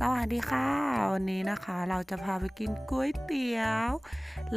สวัสดีค่ะ วันนี้นะคะเราจะพาไปกินก๋วยเตี๋ยว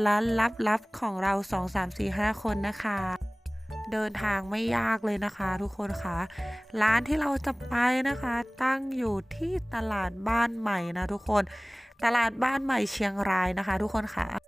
ร้านลับๆของเรา 2 3 4 5 คนนะคะ เดินทางไม่ยากเลยนะคะ ทุกคนค่ะ ร้านที่เราจะไปนะคะ ตั้งอยู่ที่ตลาดบ้านใหม่นะทุกคน ตลาดบ้านใหม่เชียงรายนะคะ ทุกคนค่ะ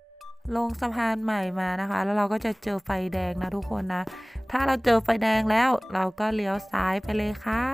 ลงสะพานใหม่มานะคะ แล้วเราก็จะเจอไฟแดงนะทุกคนนะ ถ้าเราเจอไฟแดงแล้ว เราก็เลี้ยวซ้ายไปเลยค่ะ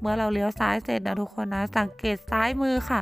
เมื่อเราเลี้ยวซ้ายเสร็จนะทุกคนนะ สังเกตซ้ายมือค่ะ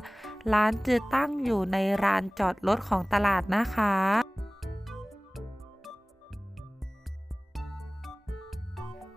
ร้านจะตั้งอยู่ในลานจอดรถของตลาดนะคะ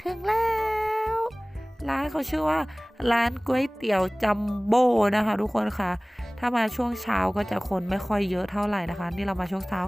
ถึงแล้ว ร้านเขาชื่อว่าร้านก๋วยเตี๋ยวจัมโบ้นะคะ ทุกคนค่ะ ถ้ามาช่วงเช้าก็จะคนไม่ค่อยเยอะเท่าไหร่นะคะ นี่เรามาช่วงเช้า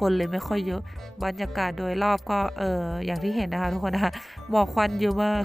คนเลยไม่ค่อยเยอะ บรรยากาศโดยรอบก็เอออย่างที่เห็นนะคะ ทุกคนนะคะหมอกควันเยอะมาก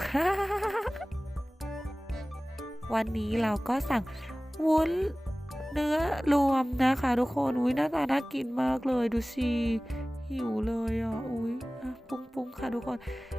วันนี้เราก็สั่งวุ้นเนื้อรวมนะคะ ทุกคนอุ้ยหน้าตาน่ากินมากเลยดูสิหิวเลยอะอุ้ยปรุงปรุงค่ะทุกคน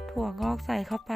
ถั่วงอกใส่เข้าไป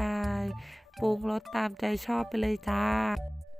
ปรุงรสตามใจชอบไปเลยจ้า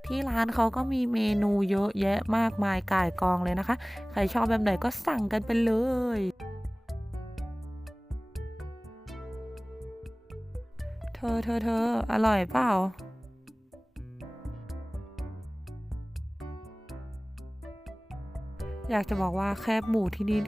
ที่ร้านเขาก็มีเมนูเยอะแยะมากมายก่ายกองเลยนะคะ ใครชอบแบบไหนก็สั่งกันไปเลยเธอเธอเธออร่อยเปล่าอยากจะบอกว่าแคบหมูที่นี่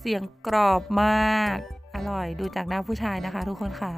เสียงกรอบมาก อร่อยดูจากหน้าผู้ชายนะคะทุกคนค่ะ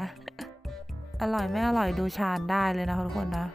อร่อยไม่อร่อยดูชานได้เลยนะคะทุกคนนะ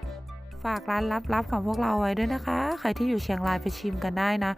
ฝากร้านลับๆของพวกเราไว้ด้วยนะคะ ใครที่อยู่เชียงรายไปชิมกันได้นะ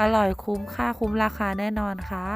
อร่อยคุ้มค่าคุ้มราคาแน่นอนค่ะ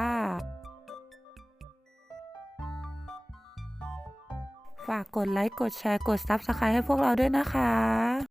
ฝากกดไลค์ กดแชร์ กด Subscribe ให้พวกเราด้วยนะคะ